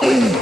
Queen.